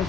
Okay,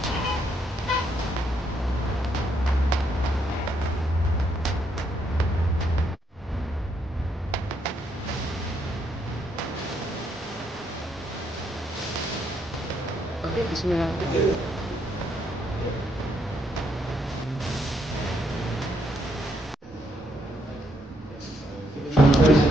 bismillah.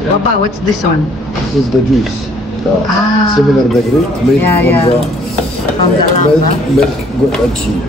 Papa, what's this one? This is the juice. Ah. Similar the grape made Yeah, yeah. The From the lamb, huh? milk, milk, goat and sheep.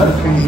Okay.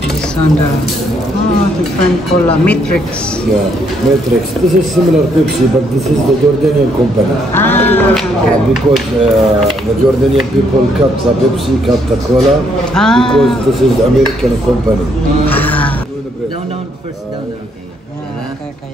This one, oh, different cola matrix. Yeah, Matrix. This is similar Pepsi, but this is the Jordanian company. Ah, Uh, because uh, the Jordanian people cut the Pepsi, cut the cola, Ah. because this is American company. ah. Down, down, first down, down. Okay.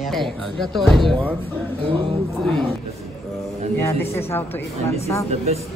Yeah, okay. Okay, One, two, three. Yeah, this is how to eat And this is the best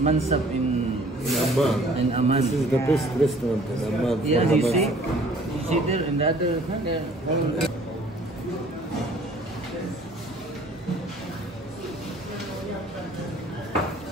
mansap in In Amman. in Amman. This is the best restaurant in Amman. Yeah, you see, mansab. you see there in the other there.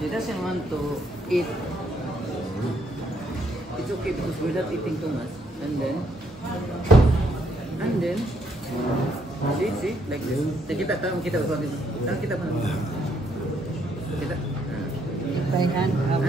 She doesn't want to eat. It's okay because we're not eating too much. And then, and then, see, see, like this. Kita tahu kita kita mana? Kita. ah. By And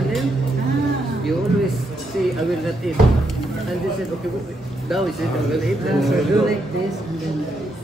then, you always see I will not eat. And they said, okay, wait, now is it, I will eat. And so do like this and then like this.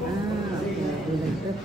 Ah, okay, do like that.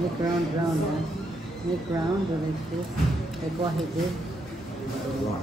Make round, round, huh? Make round, do like this. Like what he did.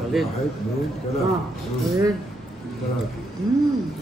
Khalid. Ah, good. Mmm,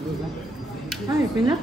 Hi, Ay, pinak?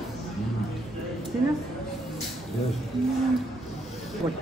Pinak? Yes. Mm. What?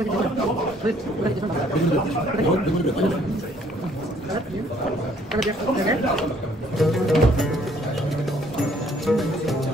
Thank you.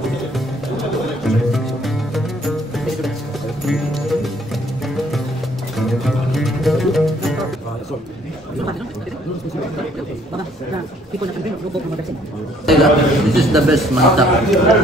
This is the best mantap.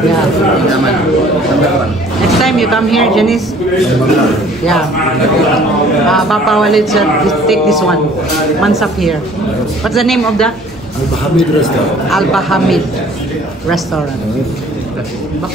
Yeah. Next time you come here, Janice. Yeah. Uh, Papa Walid said, take this one. Mansap here. What's the name of that? Al-Bahamid Restaurant. Al-Bahamid Restaurant. Bak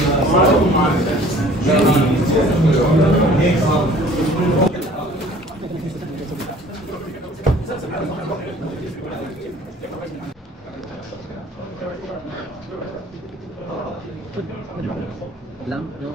Lang, no?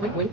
Wait, wait.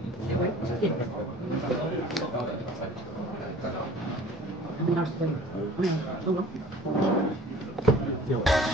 Yeah.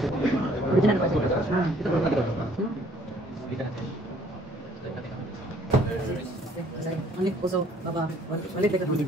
되고 오리지널 맛이 되고 그래서 그런 거 언니 고소 봐봐 원래 내가 보소.